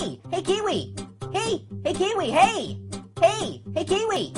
Hey, hey, Kiwi. Hey, hey, Kiwi. Hey, hey, hey, Kiwi.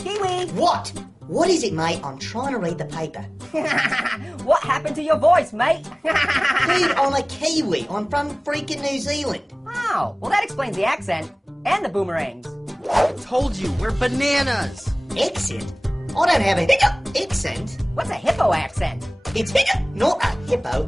Kiwi. What? What is it, mate? I'm trying to read the paper. what happened to your voice, mate? Dude, I'm a Kiwi. I'm from freaking New Zealand. oh, well, that explains the accent and the boomerangs. I told you, we're bananas. Accent? I don't have a hiccup accent. What's a hippo accent? It's hiccup, not a hippo.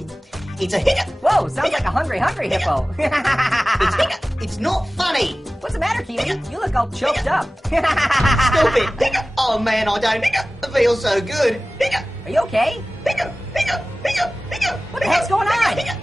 It's a hiccup. Whoa, sounds like a hungry, hungry hippo. It's hiccup. It's not funny. What's the matter, Kiwi? You look all choked up. Stupid. Hiccup. Oh man, I don't hiccup. It feels so good. Hiccup. Are you okay? Hiccup. Hiccup. Hiccup. Hiccup. What the heck's going on?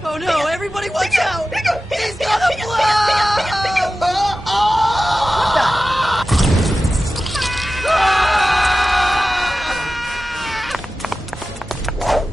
Oh no, everybody watch out! He's gonna blow!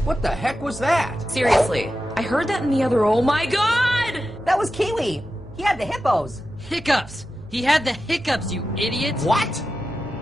What the heck was that? Seriously, I heard that in the other. Oh my god! That was Kiwi. He had the hippos. Hiccups! He had the hiccups, you idiot! What?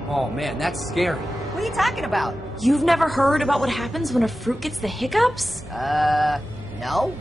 Oh man, that's scary. What are you talking about? You've never heard about what happens when a fruit gets the hiccups? Uh, no.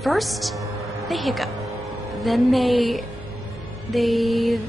First, they hiccup. Then they. They.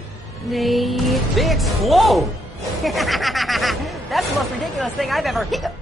They. They explode! That's the most ridiculous thing I've ever. hiccup.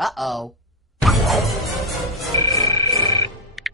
Uh oh.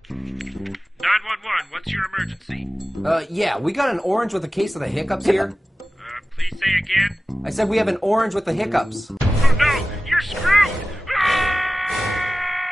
911, what's your emergency? Uh, yeah, we got an orange with a case of the hiccups here. Uh, please say again? I said we have an orange with the hiccups. Oh no, you're screwed! Ah!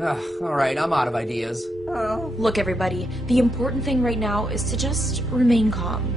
Ugh, Alright, I'm out of ideas. Oh. Look, everybody, the important thing right now is to just remain calm.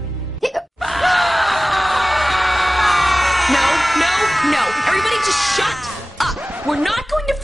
No, no, no! Everybody just shut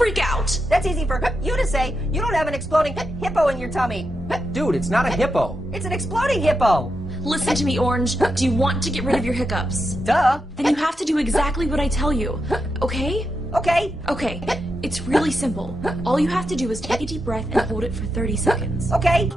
freak out! That's easy for you to say. You don't have an exploding hippo in your tummy. Dude, it's not a hippo. It's an exploding hippo. Listen to me, Orange. Do you want to get rid of your hiccups? Duh. Then you have to do exactly what I tell you. Okay? Okay. Okay. It's really simple. All you have to do is take a deep breath and hold it for 30 seconds. Okay.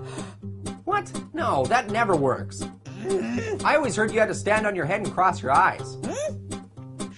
What? No, that never works. I always heard you had to stand on your head and cross your eyes.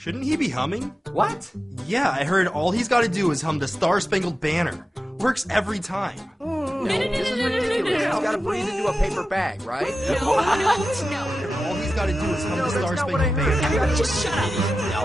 Shouldn't he be humming? What? Yeah, I heard all he's got to do is hum the Star Spangled Banner. Works every time. No, this is ridiculous. He's gotta breathe into a paper bag, right? No, no, no. All he's got to do is hum No, the Star not what I Spangled heard. Banner. Just shut up.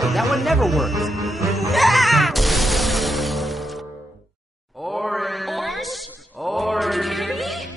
No, that one never works. Ah! Orange! Orange? Orange! Can you hear me?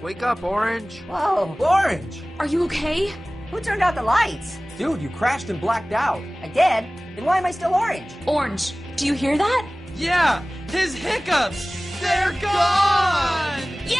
Wake up, Orange! Whoa. Orange! Are you okay? Who turned out the lights? Dude, you crashed and blacked out. I did. Then why am I still orange? Orange, do you hear that? Yeah, his hiccups! They're gone! Yay!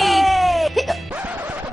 Yay!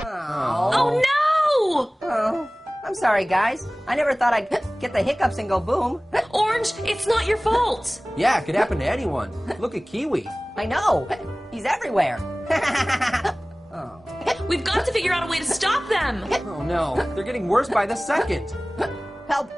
Oh. Oh no! Oh, I'm sorry, guys. I never thought I'd get the hiccups and go boom. Orange, it's not your fault. Yeah, it could happen to anyone. Look at Kiwi. I know. He's everywhere. We've got to figure out a way to stop them. Oh no, they're getting worse by the second. Help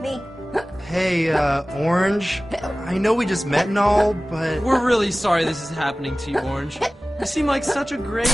me. Hey, uh, Orange. I know we just met and all, but. We're really sorry this is happening to you, Orange. You seem like such a great.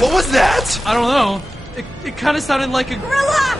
What was that? I don't know. It, it kind of sounded like a. Gorilla!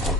Whoa!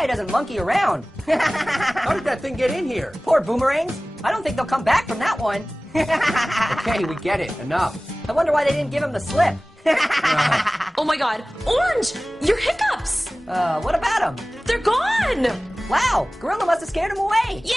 That guy doesn't monkey around. How did that thing get in here? Poor boomerangs. I don't think they'll come back from that one. Okay, we get it. Enough. I wonder why they didn't give him the slip. Oh my god. Orange, your hiccups! uh, what about them? They're gone! Wow, Gorilla must have scared him away. Yay!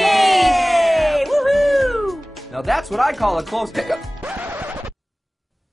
Yay! Woohoo! Now that's what I call a close pickup.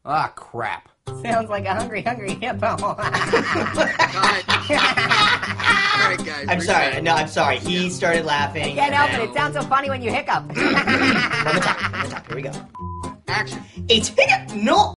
Ah, crap. Sounds like a hungry, hungry hippo. Alright, guys. I'm sorry. No, I'm sorry. He started laughing. Can't help it. It sounds so funny when you hiccup. One more time. One more time. Here we go. Action. It's hiccup, not